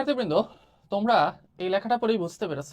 শিক্ষার্থীবৃন্দ, তোমরা এই লেখাটা পড়েই বুঝতে পেরেছ।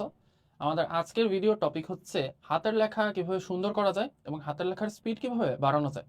আমাদের আজকের ভিডিও টপিক হচ্ছে হাতের লেখা কীভাবে সুন্দর করা যায় এবং হাতের লেখার স্পিড কীভাবে বাড়ানো যায়।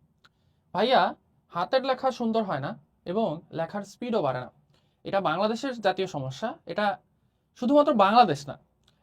ভাইয়া, হাতের লেখা সুন্দর হয় না এবং লেখার স্পিডও বাড়ে না। এটা বাংলাদেশের জাতীয় সমস্যা। এটা শুধুমাত্র বাংলাদেশ না,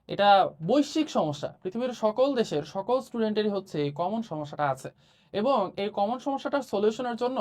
এটা বৈশ্বিক সমস্যা। পৃথিবীর সকল দেশের সকল স্টুডেন্টেরই হচ্ছে এই কমন সমস্যাটা আছে। এবং এই কমন সমস্যাটার সলিউশনের জন্য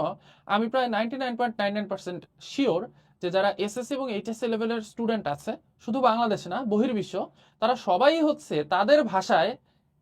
আমি প্রায় ninety nine point nine nine percent sure যে যারা এসএসসি এবং এইচএসসি লেভেলের স্টুডেন্ট আছে, শুধু বাংলাদেশে না, বহির্বিশ্ব, তারা সবাই হচ্ছে তাদের ভাষায়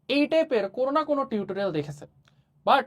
এই টাইপের কোনো না কোনো টিউটোরিয়াল দেখেছে। বাট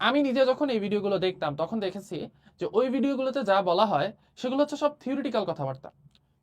আমি নিজে যখন এই ভিডিওগুলো দেখতাম, তখন দেখেছি যে ওই ভিডিওগুলোতে যা বলা হয়, সেগুলো হচ্ছে সব থিওরিটিক্যাল কথাবার্তা।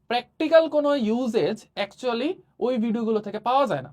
প্র্যাকটিক্যাল কোনো ইউজেজ অ্যাকচুয়ালি ওই ভিডিওগুলো থেকে পাওয়া যায় না।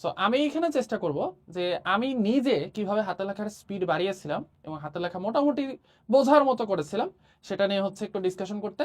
সো আমি এখানে চেষ্টা করব যে আমি নিজে কীভাবে হাতে লেখার স্পিড বাড়িয়েছিলাম এবং হাতে লেখা মোটামুটি বোঝার মতো করেছিলাম, সেটা নিয়ে হচ্ছে একটু ডিসকাশন করতে।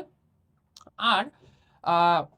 আর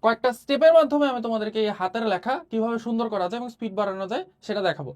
কয়েকটা স্টেপের মাধ্যমে আমি তোমাদেরকে এই হাতের লেখা কীভাবে সুন্দর করা যায় এবং স্পিড বাড়ানো যায় সেটা দেখাবো।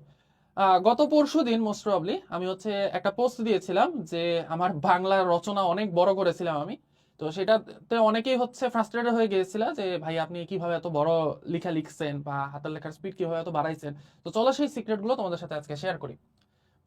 গত পরশু দিন মোস্ট প্রবলি আমি হচ্ছে একটা পোস্ট দিয়েছিলাম যে আমার বাংলা রচনা অনেক বড় করেছিলাম আমি। তো সেটাতে অনেকেই হচ্ছে ফ্রাস্ট্রেটেড হয়ে গিয়েছিল যে, ভাই, আপনি কীভাবে এত বড় লেখা লিখছেন বা হাতের লেখার স্পিড কীভাবে এত বাড়াইছেন? তো চলো সেই সিক্রেটগুলো তোমাদের সাথে আজকে শেয়ার করি।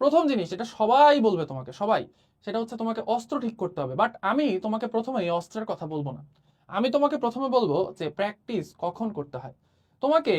প্রথম জিনিস যেটা সবাই বলবে তোমাকে, সবাই, সেটা হচ্ছে তোমাকে অস্ত্র ঠিক করতে হবে। বাট আমি তোমাকে প্রথমে এই অস্ত্রের কথা বলব না। আমি তোমাকে প্রথমে বলব যে প্র্যাকটিস কখন করতে হয়। তোমাকে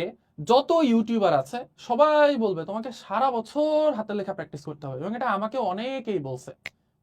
যত ইউটিউবার আছে, সবাই বলবে তোমাকে সারা বছর হাতের লেখা প্র্যাকটিস করতে হবে এবং এটা আমাকে অনেকেই বলছে।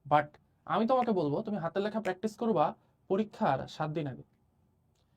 বাট আমি তোমাকে বলব, তুমি হাতের লেখা প্র্যাকটিস করবা পরীক্ষার সাত দিন আগে।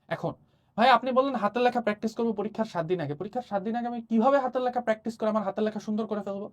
এখন, ভাই আপনি বললেন হাতের লেখা প্র্যাকটিস করব পরীক্ষার সাত দিন আগে। পরীক্ষার সাত দিন আগে আমি কীভাবে হাতের লেখা প্র্যাকটিস করে আমার হাতের লেখা সুন্দর করে ফেলব?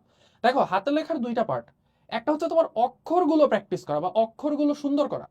দেখো, হাতের লেখার দুইটা পার্ট একটা হচ্ছে তোমার অক্ষরগুলো প্র্যাকটিস করা বা অক্ষরগুলো সুন্দর করা।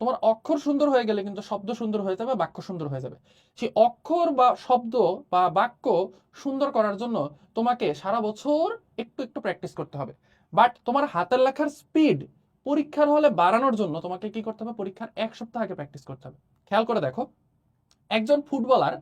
তোমার অক্ষর সুন্দর হয়ে গেলে কিন্তু শব্দ সুন্দর হয়ে যাবে, বাক্য সুন্দর হয়ে যাবে। সেই অক্ষর বা শব্দ বা বাক্য সুন্দর করার জন্য তোমাকে সারা বছর একটু একটু প্র্যাকটিস করতে হবে। বাট তোমার হাতের লেখার স্পিড পরীক্ষার হলে বাড়ানোর জন্য তোমাকে কি করতে হবে? পরীক্ষার এক সপ্তাহ আগে প্র্যাকটিস করতে হবে। খেয়াল করে দেখো, একজন ফুটবলার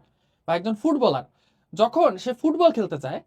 বা একজন ফুটবলার যখন সে ফুটবল খেলতে চায়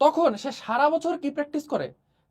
তখন সে সারা বছর কি প্র্যাকটিস করে?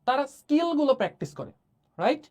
তার স্কিলগুলো প্র্যাকটিস করে রাইট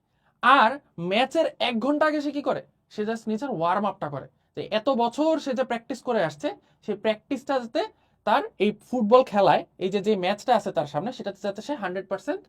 আর ম্যাচের এক ঘণ্টা আগে সে কি করে? সে জাস্ট নিজের ওয়ার্ম আপটা করে। যে এত বছর সে যে প্র্যাকটিস করে আসছে সেই প্র্যাকটিসটা যাতে তার এই ফুটবল খেলায়, এই যে যে ম্যাচটা আছে তার সামনে, সেটাতে যাতে সে হান্ড্রেড পার্সেন্ট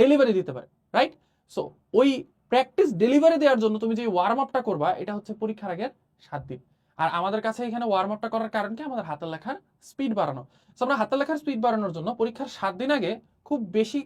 ডেলিভারি দিতে পারে রাইট সো ওই প্র্যাকটিস ডেলিভারি দেওয়ার জন্য তুমি যে ওয়ার্ম আপটা করবা, এটা হচ্ছে পরীক্ষার আগের সাত দিন। আর আমাদের কাছে এখানে ওয়ার্ম আপটা করার কারণ কি? আমাদের হাতের লেখার স্পিড বাড়ানো। সো আমরা হাতের লেখার স্পিড বাড়ানোর জন্য পরীক্ষার সাত দিন আগে খুব বেশি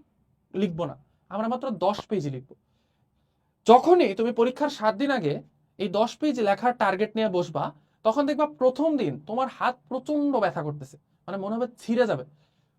লিখব না। আমরা মাত্র দশ পেজই লিখব। যখনই তুমি পরীক্ষার সাত দিন আগে এই দশ পেজ লেখার টার্গেট নিয়ে বসবা, তখন দেখবা প্রথম দিন তোমার হাত প্রচণ্ড ব্যথা করতেছে। মানে মনে হবে ছিঁড়ে যাবে।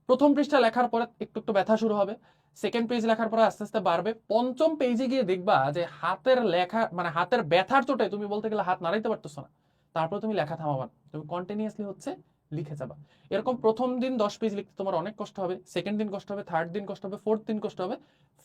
প্রথম পৃষ্ঠা লেখার পরে একটু একটু ব্যথা শুরু হবে। সেকেন্ড পেজ লেখার পরে আস্তে আস্তে বাড়বে। পঞ্চম পেজে গিয়ে দেখবা যে হাতের লেখা মানে হাতের ব্যথার চোটে তুমি বলতে গেলে হাত নাড়াইতে পারতেছো না। তারপর তুমি লেখা থামাবা তুমি কন্টিনিউয়াসলি হচ্ছে লিখে যাবা। এরকম প্রথম দিন দশ পেজ লিখতে তোমার অনেক কষ্ট হবে। সেকেন্ড দিন কষ্ট হবে থার্ড দিন কষ্ট হবে ফোর্থ দিন কষ্ট হবে।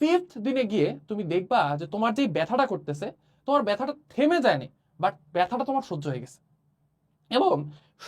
ফিফথ দিনে গিয়ে তুমি দেখবা যে তোমার যেই ব্যথাটা করতেছে, তোমার ব্যথাটা থেমে যায়নি বাট ব্যথাটা তোমার সহ্য হয়ে গেছে। এবং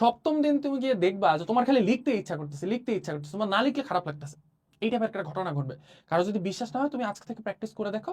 সপ্তম দিন তুমি গিয়ে দেখবা যে তোমার খালি লিখতে ইচ্ছা করতেছে, লিখতে ইচ্ছা করতেছে, তোমার না লিখলে খারাপ লাগতেছে। এই টাইপের একটা ঘটনা ঘটবে। কারও যদি বিশ্বাস না হয়, তুমি আজকে থেকে প্র্যাকটিস করে দেখো।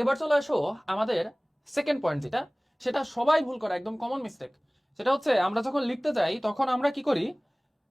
এবার চলে আসো আমাদের সেকেন্ড পয়েন্ট যেটা, সেটা সবাই ভুল করে, একদম কমন মিস্টেক সেটা হচ্ছে, আমরা যখন লিখতে যাই, তখন আমরা কি করি?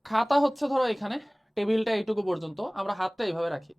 খাতা হচ্ছে ধরো এখানে, টেবিলটা এইটুকু পর্যন্ত, আমরা হাতটা এইভাবে রাখি।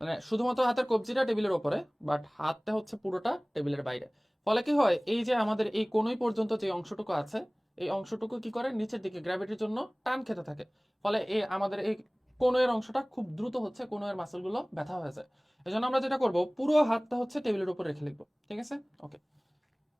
মানে শুধুমাত্র হাতের কবজিটা টেবিলের ওপরে বাট হাতটা হচ্ছে পুরোটা টেবিলের বাইরে। ফলে কি হয়? এই যে আমাদের এই কোনই পর্যন্ত যে অংশটুকু আছে এই অংশটুকু কি করে? নিচের দিকে গ্র্যাভিটির জন্য টান খেতে থাকে। ফলে এই আমাদের এই কোনোয়ের অংশটা খুব দ্রুত হচ্ছে কোনোয়ের মাসেলগুলো ব্যথা হয়ে যায়। এই জন্য আমরা যেটা করব, পুরো হাতটা হচ্ছে টেবিলের উপর রেখে লিখব, ঠিক আছে? ওকে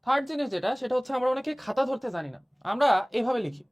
থার্ড জিনিস যেটা, সেটা হচ্ছে আমরা অনেকে খাতা ধরতে জানি না। আমরা এভাবে লিখি।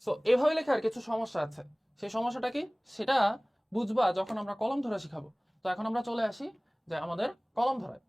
সো এভাবে লেখার কিছু সমস্যা আছে। সেই সমস্যাটা কি? সেটা বুঝবা যখন আমরা কলম ধরা শিখাবো। তো এখন আমরা চলে আসি যে আমাদের কলম ধরায়।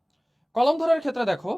কলম ধরার ক্ষেত্রে দেখো,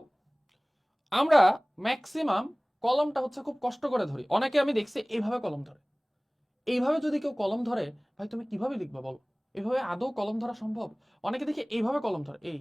আমরা ম্যাক্সিমাম কলমটা হচ্ছে খুব কষ্ট করে ধরি। অনেকে আমি দেখছি এইভাবে কলম ধরে। এইভাবে যদি কেউ কলম ধরে, ভাই, তুমি কীভাবে লিখবা বলো? এইভাবে আদৌ কলম ধরা সম্ভব? অনেকে দেখি এইভাবে কলম ধরে, এই।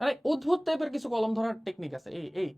মানে অদ্ভুত টাইপের কিছু কলম ধরার টেকনিক আছে, এই এই।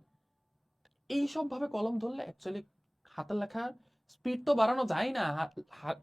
এইসব ভাবে কলম ধরলে অ্যাকচুয়ালি হাতের লেখার স্পিড তো বাড়ানো যায় না।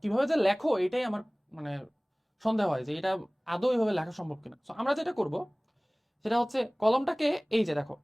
কীভাবে যে লেখো এটাই আমার মানে সন্দেহ হয় যে এটা আদৌ এইভাবে লেখা সম্ভব কিনা। তো আমরা যেটা করব, সেটা হচ্ছে কলমটাকে, এই যে দেখো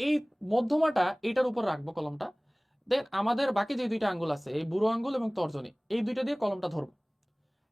এই মধ্যমাটা এটার উপর রাখব কলমটা। দেন আমাদের বাকি যে দুইটা আঙ্গুল আছে, এই বুড়ো আঙ্গুল এবং তর্জনী, এই দুইটা দিয়ে কলমটা ধরবো।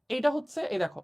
এইটা হচ্ছে, এই দেখো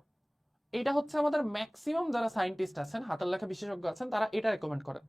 এটা হচ্ছে আমাদের ম্যাক্সিমাম যারা সায়েন্টিস্ট আছেন, হাতের লেখা বিশেষজ্ঞ আছেন, তারা এটা রেকমেন্ড করেন।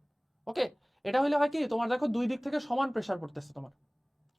ওকে এটা হইলে হয় কি, তোমার দেখো দুই দিক থেকে সমান প্রেসার পড়তেছে তোমার।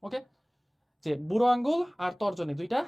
ওকে যে বুড়ো আঙ্গুল আর তর্জনী দুইটা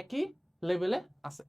একই লেভেলে আছে।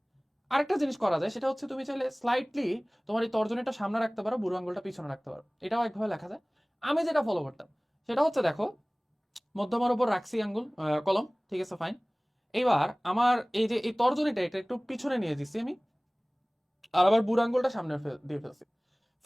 আরেকটা জিনিস করা যায়, সেটা হচ্ছে তুমি চাইলে স্লাইটলি তোমার এই তর্জনীটা সামনে রাখতে পারো, বুড়ো আঙ্গুলটা পিছনে রাখতে পারো। এটাও একভাবে লেখা যায়। আমি যেটা ফলো করতাম, সেটা হচ্ছে দেখো, মধ্যমার উপর রাখছি আঙ্গুল কলম, ঠিক আছে ফাইন এবার আমার এই যে, এই তর্জনীটা, এটা একটু পিছনে নিয়ে দিচ্ছি আমি, আর আবার বুড়ো আঙ্গুলটা সামনে দিয়ে ফেলছি।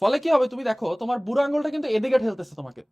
ফলে কি হবে, তুমি দেখো, তোমার বুড়ো আঙ্গুলটা কিন্তু এদিকে ঠেলতেছে তোমাকে,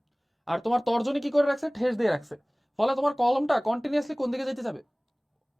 আর তোমার তর্জনী কি করে রাখছে? ঠেস দিয়ে রাখছে। ফলে তোমার কলমটা কন্টিনিউয়াসলি কোন দিকে যেতে যাবে?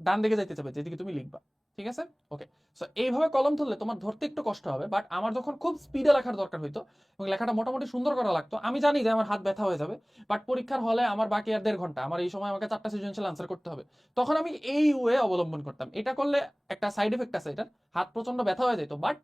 ডান দিকে যেতে যাবে, যেদিকে তুমি লিখবা। ঠিক আছে? ওকে সো এইভাবে কলম ধরলে তোমার ধরতে একটু কষ্ট হবে বাট আমার যখন খুব স্পিডে লেখার দরকার হইতো এবং লেখাটা মোটামুটি সুন্দর করা লাগতো, আমি জানি যে আমার হাত ব্যথা হয়ে যাবে বাট পরীক্ষার হলে আমার বাকি আর দেড় ঘণ্টা, আমার এই সময় আমাকে চারটা সৃজনশীল আনসার করতে হবে। তখন আমি এই ওয়ে অবলম্বন করতাম। এটা করলে একটা সাইড এফেক্ট আছে এটার, হাত প্রচণ্ড ব্যথা হয়ে যেত বাট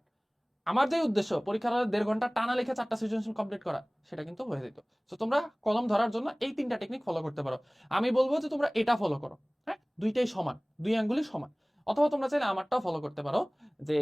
আমার যে উদ্দেশ্য, পরীক্ষার হলে দেড় ঘণ্টা টানা লিখে চারটা সৃজনশীল কমপ্লিট করা, সেটা কিন্তু হয়ে যেত। তো তোমরা কলম ধরার জন্য এই তিনটা টেকনিক ফলো করতে পারো। আমি বলব যে তোমরা এটা ফলো করো হ্যাঁ? দুইটাই সমান, দুই আঙ্গুলই সমান। অথবা তোমরা চাইলে আমারটাও ফলো করতে পারো যে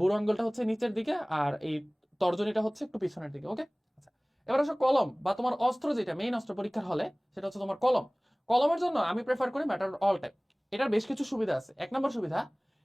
বুড়ো আঙ্গুলটা হচ্ছে নিচের দিকে আর এই তর্জনীটা হচ্ছে একটু পিছনের দিকে ওকে আচ্ছা এবার আসো কলম বা তোমার অস্ত্র যেটা মেইন অস্ত্র পরীক্ষার হলে, সেটা হচ্ছে তোমার কলম। কলমের জন্য আমি প্রেফার করি ম্যাটার অল টাইম এটার বেশ কিছু সুবিধা আছে। এক নম্বর সুবিধা,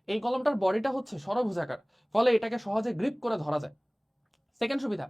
এই কলমটার বডিটা হচ্ছে সরভুজাকার, ফলে এটাকে সহজে গ্রিপ করে ধরা যায়। সেকেন্ড সুবিধা,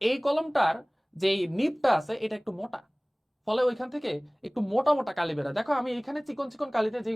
এই কলমটার যে নিপটা আছে, এটা একটু মোটা। ফলে ওইখান থেকে একটু মোটা মোটা কালি বেরোয়। দেখো, আমি এখানে চিকন চিকন কালিতে যে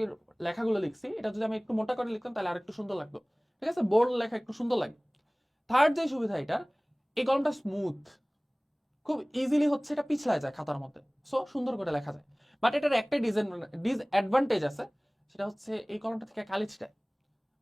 লেখাগুলো লিখছি, এটা যদি আমি একটু মোটা করে লিখতাম, তাহলে আর একটু সুন্দর লাগতো। ঠিক আছে? বোর্ড লেখা একটু সুন্দর লাগে। থার্ড যে সুবিধা এটার এই কলমটা স্মুথ খুব ইজিলি হচ্ছে এটা পিছলায় যায় খাতার মধ্যে। সো সুন্দর করে লেখা যায়। বাট এটার একটা ডিসঅ্যাডভান্টেজ আছে, সেটা হচ্ছে এই কলমটা থেকে কালি ছিটায়।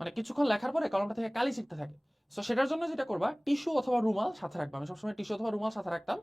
মানে কিছুক্ষণ লেখার পরে কলমটা থেকে কালি ছিটতে থাকে। সো সেটার জন্য যেটা করবা টিস্যু অথবা রুমাল সাথে রাখবা। আমি সবসময় টিস্যু অথবা রুমাল সাথে রাখতাম।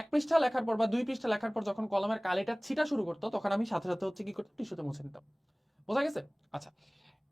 এক পৃষ্ঠা লেখার পর বা দুই পৃষ্ঠা লেখার পর যখন কলমের কালিটা ছিটা শুরু করতো, তখন আমি সাথে সাথে হচ্ছে কি করতাম? টিস্যুতে মুছে নিতাম। বোঝা গেছে? আচ্ছা।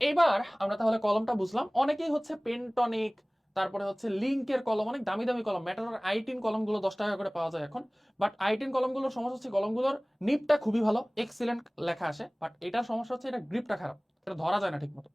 এবার আমরা তাহলে কলমটা বুঝলাম। অনেকেই হচ্ছে পেন্টনিক তারপরে হচ্ছে লিঙ্কের কলম, অনেক দামি দামি কলম ম্যাটার আইটিন কলমগুলো দশ টাকা করে পাওয়া যায় এখন। বাট আইটিন কলমগুলোর সমস্যা হচ্ছে কলমগুলোর নিপটা খুবই ভালো এক্সিলেন্ট লেখা আসে। বাট এটার সমস্যা হচ্ছে এটা গ্রিপটা খারাপ, এটা ধরা যায় না ঠিক মতো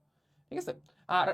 ঠিক আছে? আর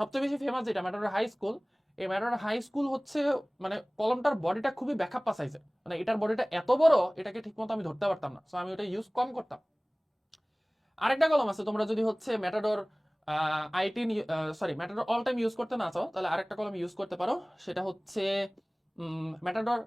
সবচেয়ে বেশি ফেমাস যেটা ম্যাটার হাই স্কুল এই ম্যাটার হাই স্কুল হচ্ছে মানে কলমটার বডিটা খুবই ব্যাকআপ সাইজের মানে এটার বডিটা এত বড়, এটাকে ঠিকমতো আমি ধরতে পারতাম না। সো আমি ওটা ইউজ কম করতাম। আরেকটা কলম আছে, তোমরা যদি হচ্ছে Matador eighteen sorry Matador all time use করতে না চাও, তাহলে আরেকটা কলম ইউজ করতে পারো। সেটা হচ্ছে ম্যাটাডোর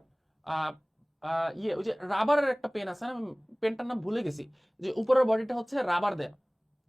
ইয়ে ওই যে রাবারের একটা পেন আছে না পেনটার নাম ভুলে গেছি। যে উপরের বডিটা হচ্ছে রাবার দেয়া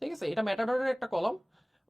ঠিক আছে? এটা ম্যাটাডোরের একটা কলম।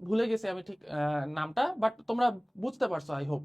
ভুলে গেছি আমি ঠিক নামটা বাট তোমরা বুঝতে পারছ আই হোপ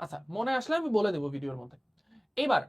আচ্ছা মনে আসলে আমি বলে দেবো ভিডিওর মধ্যে। এবার,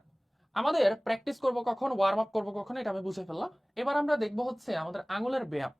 আমাদের প্র্যাকটিস করব কখন ওয়ার্ম আপ করব কখন, এটা আমি বুঝে ফেললাম। এবার আমরা দেখব হচ্ছে আমাদের আঙুলের ব্যায়াম।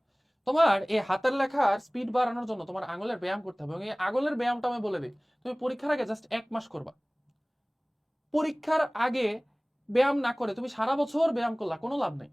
তোমার এই হাতের লেখার স্পিড বাড়ানোর জন্য তোমার আঙুলের ব্যায়াম করতে হবে এবং এই আঙুলের ব্যায়ামটা আমি বলে দিই। তুমি পরীক্ষার আগে জাস্ট এক মাস করবা। পরীক্ষার আগে ব্যায়াম না করে তুমি সারা বছর ব্যায়াম করলা, কোনো লাভ নেই।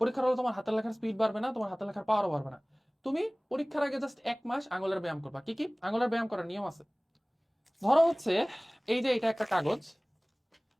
পরীক্ষার হলে তোমার হাতের লেখার স্পিড বাড়বে না, তোমার হাতের লেখার পাওয়ারও বাড়বে না। তুমি পরীক্ষার আগে জাস্ট এক মাস আঙুলের ব্যায়াম করবা। কি কি? আঙুলের ব্যায়াম করার নিয়ম আছে। ধরো হচ্ছে, এই যে এটা একটা কাগজ,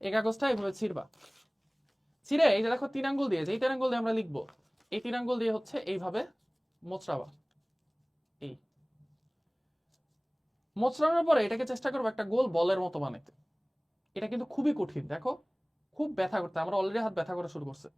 এই কাগজটা এইভাবে ছিড়বা। ছিঁড়ে এই যে দেখো তিন আঙ্গুল দিয়ে যে এই তিন আঙ্গুল দিয়ে আমরা লিখব, এই তিন আঙ্গুল দিয়ে হচ্ছে এইভাবে মোচড়াবা। এই। মোচড়ানোর পরে এটাকে চেষ্টা করব একটা গোল বলের মতো বানাইতে। এটা কিন্তু খুবই কঠিন, দেখো। খুব ব্যথা করতে, আমরা অলরেডি হাত ব্যথা করা শুরু করছে।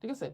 ঠিক আছে?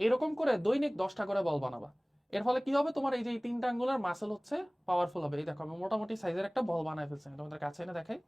এরকম করে দৈনিক দশটা করে বল বানাবা। এর ফলে কি হবে? তোমার এই যে তিনটা আঙ্গুলের মাসেল হচ্ছে পাওয়ারফুল হবে। এই দেখো, আমি মোটামুটি সাইজের একটা বল বানায় ফেলছি। তোমাদের কাছে এনে দেখাই?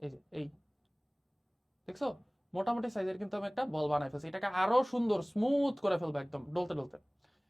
এই যে, এই। দেখছ? মোটামুটি সাইজের কিন্তু আমি একটা বল বানাই ফেলছি। এটাকে আরও সুন্দর স্মুথ করে ফেলব একদম, ডলতে ডলতে।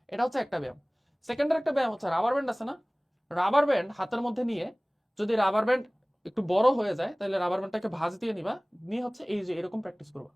এটা হচ্ছে একটা ব্যায়াম। সেকেন্ডের একটা ব্যায়াম হচ্ছে রাবার ব্যান্ড আছে না? রাবার ব্যান্ড হাতের মধ্যে নিয়ে যদি রাবার ব্যান্ড একটু বড় হয়ে যায়, তাহলে রাবার ব্যান্ডটাকে ভাঁজ দিয়ে নিবা। নিয়ে হচ্ছে এই যে এরকম প্র্যাকটিস করবা।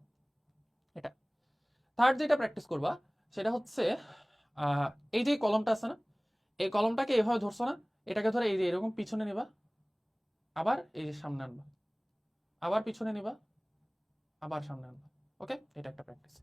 এটা। থার্ড যেটা প্র্যাকটিস করবা, সেটা হচ্ছে এই যে কলমটা আছে না, এই কলমটাকে এভাবে ধরছো না, এটাকে ধরে এই যে এরকম পিছনে নিবা, আবার এই যে সামনে আনবা, আবার পিছনে নিবা, আবার সামনে আনবা ওকে এটা একটা প্র্যাকটিস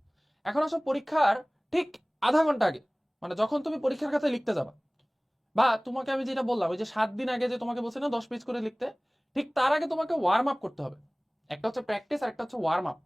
এখন আসো পরীক্ষার ঠিক আধা ঘণ্টা আগে মানে যখন তুমি পরীক্ষার খাতায় লিখতে যাবা, বা তোমাকে আমি যেটা বললাম, ওই যে সাত দিন আগে যে তোমাকে বলছি না, দশ পেজ করে লিখতে, ঠিক তার আগে তোমাকে ওয়ার্ম আপ করতে হবে। একটা হচ্ছে প্র্যাকটিস আর একটা হচ্ছে ওয়ার্ম আপ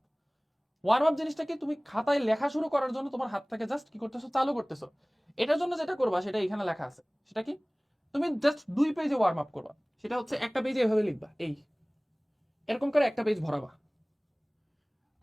ওয়ার্ম আপ জিনিসটা কি তুমি খাতায় লেখা শুরু করার জন্য তোমার হাতটাকে জাস্ট কি করতেছো? চালু করতেছো। এটার জন্য যেটা করবা, সেটা এখানে লেখা আছে। সেটা কি? তুমি জাস্ট দুই পেজে ওয়ার্ম আপ করবা। সেটা হচ্ছে একটা পেজে এভাবে লিখবা, এই। এরকম করে একটা পেজ ভরাবা।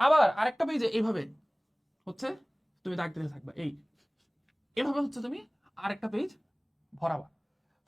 আবার আরেকটা পেজে এইভাবে হচ্ছে তুমি দাগ দিতে থাকবা, এই। এভাবে হচ্ছে তুমি আরেকটা পেজ ভরাবা।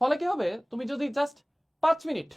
ফলে কি হবে? তুমি যদি জাস্ট পাঁচ মিনিট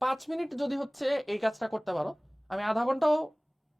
পাঁচ মিনিট যদি হচ্ছে এই কাজটা করতে পারো, আমি আধা ঘন্টাও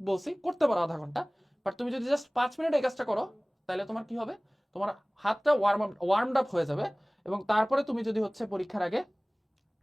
বলছি, করতে পারো আধা ঘণ্টা। বাট তুমি যদি জাস্ট পাঁচ মিনিট এই কাজটা করো তাহলে তোমার কি হবে? তোমার হাতটা ওয়ার্ম আপ ওয়ার্মড আপ হয়ে যাবে। এবং তারপরে তুমি যদি হচ্ছে পরীক্ষার আগে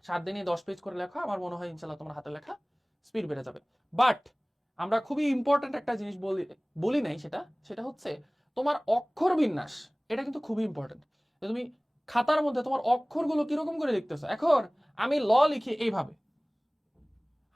সাত দিনে দশ পেজ করে লেখো, আমার মনে হয় ইনশাল্লাহ তোমার হাতে লেখা স্পিড বেড়ে যাবে। বাট আমরা খুবই ইম্পর্ট্যান্ট একটা জিনিস বলি বলি নাই সেটা সেটা হচ্ছে তোমার অক্ষর বিন্যাস, এটা কিন্তু খুবই ইম্পর্ট্যান্ট তুমি খাতার মধ্যে তোমার অক্ষরগুলো কীরকম করে লিখতেছো? এখন আমি ল লিখি এইভাবে।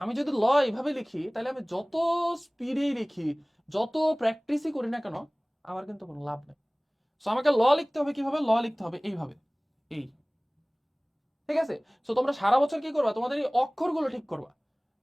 আমি যদি ল এইভাবে লিখি, তাহলে আমি যত স্পিডেই লিখি, যত প্র্যাকটিসই করি না কেন, আমার কিন্তু কোনো লাভ নেই। সো আমাকে ল লিখতে হবে কীভাবে? ল লিখতে হবে এইভাবে। এই। ঠিক আছে? সো তোমরা সারা বছর কি করবা? তোমাদের এই অক্ষরগুলো ঠিক করবা।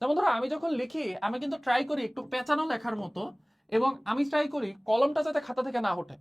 যেমন ধরো, আমি যখন লিখি, আমি কিন্তু ট্রাই করি একটু পেঁচানো লেখার মতো এবং আমি ট্রাই করি কলমটা যাতে খাতা থেকে না ওঠে।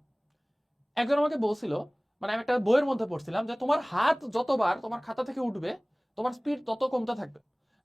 একজন আমাকে বলছিল মানে আমি একটা বইয়ের মধ্যে পড়ছিলাম যে, তোমার হাত যতবার তোমার খাতা থেকে উঠবে, তোমার স্পিড তত কমতে থাকবে।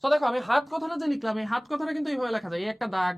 তো দেখো, আমি হাত কথাটা যে লিখলাম, এই হাত কথাটা কিন্তু এইভাবে লেখা যায়। এই একটা দাগ,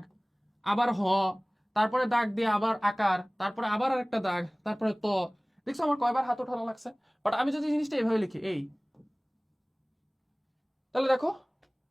আবার হ, তারপরে দাগ দিয়ে আবার আকার, তারপরে আবার আরেকটা দাগ, তারপরে ত। দেখছ আমার কয়বার হাত ওঠানো লাগছে? বাট আমি যদি জিনিসটা এইভাবে লিখি, এই। তাহলে দেখো,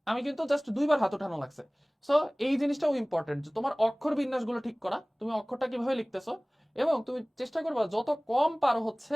আমি কিন্তু জাস্ট দুইবার হাত ওঠানো লাগছে। সো এই জিনিসটাও ইম্পর্টেন্ট তোমার অক্ষর বিন্যাসগুলো ঠিক করা, তুমি অক্ষরটা কীভাবে লিখতেছো, এবং তুমি চেষ্টা করবা যত কম পারো হচ্ছে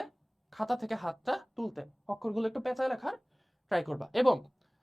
খাতা থেকে হাতটা তুলতে। অক্ষরগুলো একটু পেঁচায় লেখার ট্রাই করবা। এবং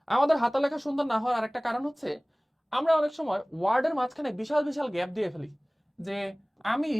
আমাদের হাতা লেখা সুন্দর না হওয়ার আরেকটা কারণ হচ্ছে, আমরা অনেক সময় ওয়ার্ডের মাঝখানে বিশাল বিশাল গ্যাপ দিয়ে ফেলি যে আমি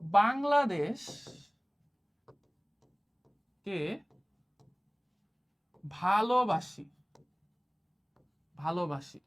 বাংলাদেশ কে ভালোবাসি ভালোবাসি।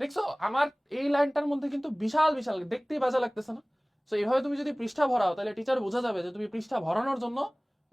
দেখছ, আমার এই লাইনটার মধ্যে কিন্তু বিশাল বিশাল, দেখতেই বাজা লাগতেছে না? সো এইভাবে তুমি যদি পৃষ্ঠা ভরাও, তাহলে টিচার বোঝা যাবে যে তুমি পৃষ্ঠা ভরানোর জন্য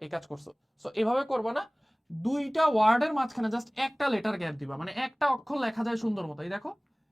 এই কাজ করছ। সো এভাবে করব না। দুইটা ওয়ার্ডের মাঝখানে জাস্ট একটা লেটার গ্যাপ দিবা। মানে একটা অক্ষর লেখা যায় সুন্দর মতো। এই দেখো,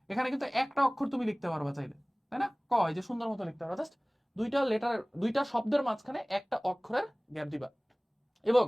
এখানে কিন্তু একটা অক্ষর তুমি লিখতে পারবা চাইলে, তাই না? কয় যে সুন্দর মতো লিখতে পারবা। জাস্ট দুইটা লেটার দুইটা শব্দের মাঝখানে একটা অক্ষরের গ্যাপ দিবা। এবং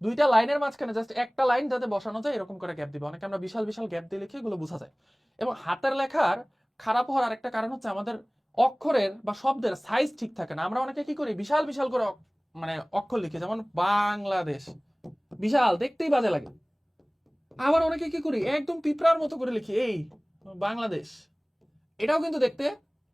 দুইটা লাইনের মাঝখানে জাস্ট একটা লাইন যাতে বসানো যায়, এরকম করে গ্যাপ দিবা। অনেকে আমরা বিশাল বিশাল গ্যাপ দিয়ে লিখি এগুলো বোঝা যায়। এবং হাতের লেখার খারাপ হওয়ার আরেকটা কারণ হচ্ছে আমাদের অক্ষরের বা শব্দের সাইজ ঠিক থাকে না। আমরা অনেকে কি করি? বিশাল বিশাল করে মানে অক্ষর লিখি। যেমন বাংলাদেশ। বিশাল, দেখতেই বাজে লাগে। আবার অনেকে কি করি, একদম পিঁপড়ার মতো করে লিখি, এই, বাংলাদেশ। এটাও কিন্তু দেখতে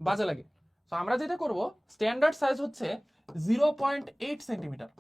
বাজে লাগে। তো আমরা যেটা করব স্ট্যান্ডার্ড সাইজ হচ্ছে জিরো পয়েন্ট এইট সেন্টিমিটার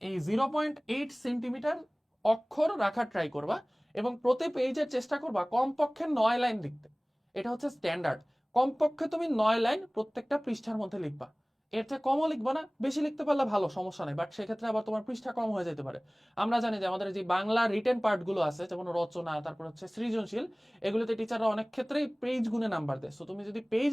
এই জিরো পয়েন্ট এইট সেন্টিমিটার অক্ষর রাখার ট্রাই করবা এবং প্রতি পেজের চেষ্টা করবা কমপক্ষে নয় লাইন লিখতে। এটা হচ্ছে স্ট্যান্ডার্ড কমপক্ষে তুমি নয় লাইন প্রত্যেকটা পৃষ্ঠার মধ্যে লিখবা। এর চেয়ে কমও লিখবা না, বেশি লিখতে পারলে ভালো, সমস্যা নেই। বাট সেক্ষেত্রে আবার তোমার পৃষ্ঠা কম হয়ে যেতে পারে। আমরা জানি যে আমাদের যে বাংলা রিটেন পার্টগুলো আছে, যেমন রচনা, তারপর হচ্ছে সৃজনশীল, এগুলোতে টিচাররা অনেক ক্ষেত্রেই পেজ গুণে নাম্বার দেয়। সো তুমি যদি পেজ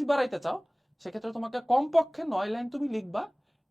বাড়াইতে চাও, সেক্ষেত্রে তোমাকে কমপক্ষে নয় লাইন তুমি লিখবা।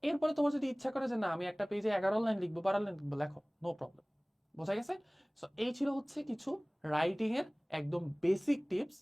এরপরে তোমার যদি ইচ্ছা করে যে না, আমি একটা পেজে এগারো লাইন লিখব, বারো লাইন লিখব, লেখো নো প্রবলেম বোঝা গেছে? সো এই ছিল হচ্ছে কিছু রাইটিংয়ের একদম বেসিক টিপস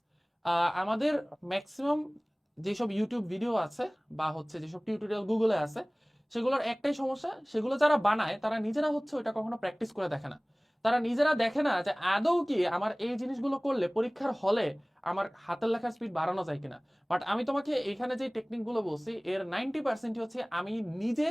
আমাদের ম্যাক্সিমাম যেসব ইউটিউব ভিডিও আছে বা হচ্ছে যেসব টিউটোরিয়াল গুগলে আছে সেগুলোর একটাই সমস্যা সেগুলো যারা বানায় তারা নিজেরা হচ্ছে ওইটা কখনো প্র্যাকটিস করে দেখে না। তারা নিজেরা দেখে না যে আদৌ কি আমার এই জিনিসগুলো করলে পরীক্ষার হলে আমার হাতের লেখার স্পিড বাড়ানো যায় কিনা। বাট আমি তোমাকে এখানে যে টেকনিকগুলো বলছি এর নাইনটি পার্সেন্টই হচ্ছে আমি নিজে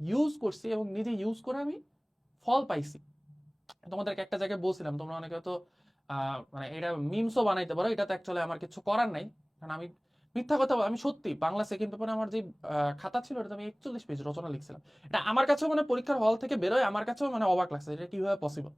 ইউজ করছি এবং নিজে ইউজ করে আমি ফল পাইছি। তোমাদেরকে একটা জায়গায় বলছিলাম তোমরা অনেকে আহ, মানে এটা মিমসও বানাইতে পারো এটা তো অ্যাকচুয়ালি আমার কিছু করার নাই। কারণ আমি মিথ্যা কথা আমি সত্যি, বাংলা সেকেন্ড পেপারে আমার যে খাতা ছিল, এটা আমি একচল্লিশ পেজ রচনা লিখছিলাম। এটা আমার কাছেও মানে পরীক্ষার হল থেকে বেরোয়, আমার কাছেও মানে অবাক লাগছে এটা কীভাবে পসিবল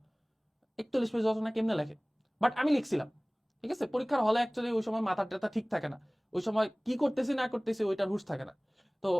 একচল্লিশ পেজ রচনা কেমনে লেখে? বাট আমি লিখছিলাম, ঠিক আছে? পরীক্ষার হলে অ্যাকচুয়ালি ওই সময় মাথা টাথা ঠিক থাকে না। ওই সময় কি করতেছি, না করতেছি, ওইটার হুশ থাকে না। তো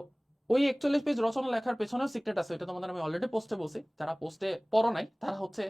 ওই একচল্লিশ পেজ রচনা লেখার পেছনেও সিক্রেট আছে এটা তোমাদের আমি অলরেডি পোস্টে বলছি। যারা পোস্টে পড়ো নাই, তারা হচ্ছে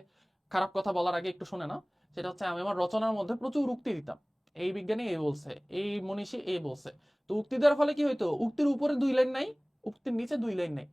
খারাপ কথা বলার আগে একটু শুনে না সেটা হচ্ছে আমি আমার রচনার মধ্যে প্রচুর উক্তি দিতাম। এই বিজ্ঞানী এই বলছে, এই মনীষী এই বলছে। তো উক্তি দেওয়ার ফলে কি হইতো? উক্তির উপরে দুই লাইন নাই, উক্তির নিচে দুই লাইন নাই।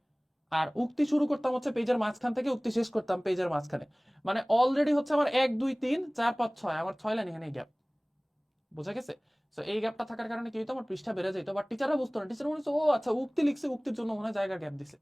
আর উক্তি শুরু করতাম হচ্ছে পেজের মাঝখান থেকে, উক্তি শেষ করতাম পেজের মাঝখানে। মানে অলরেডি হচ্ছে আমার এক, দুই, তিন, চার, পাঁচ, ছয়, আমার ছয় লাইন এখানে গ্যাপ বোঝা গেছে? তো এই গ্যাপটা থাকার কারণে কি হতো আমার পৃষ্ঠা বেড়ে যেত বাট টিচাররা বুঝতো না। টিচার মনে ও আচ্ছা উক্তি লিখছে, উক্তির জন্য মনে জায়গা গ্যাপ দিছে।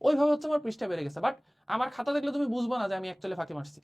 ওইভাবে হচ্ছে আমার পৃষ্ঠা বেড়ে গেছে। বাট আমার খাতা দেখলে তুমি বুঝব না যে আমি অ্যাকচুয়ালি ফাঁকি মারছি।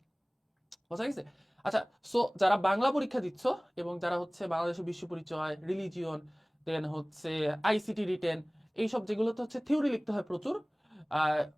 বোঝা গেছে? আচ্ছা সো যারা বাংলা পরীক্ষা দিচ্ছ এবং যারা হচ্ছে বাংলাদেশের বিশ্ব পরিচয় রিলিজিয়ন দেন হচ্ছে আইসিটি রিটেন এইসব যেগুলোতে হচ্ছে থিওরি লিখতে হয় প্রচুর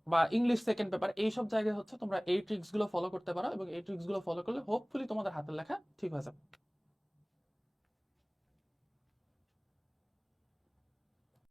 বা ইংলিশ সেকেন্ড পেপার এইসব জায়গায় হচ্ছে তোমরা এই ট্রিক্সগুলো ফলো করতে পারো এবং এই ট্রিক্সগুলো ফলো করলে হোপফুলি তোমাদের হাতের লেখা ঠিক হয়ে যাবে।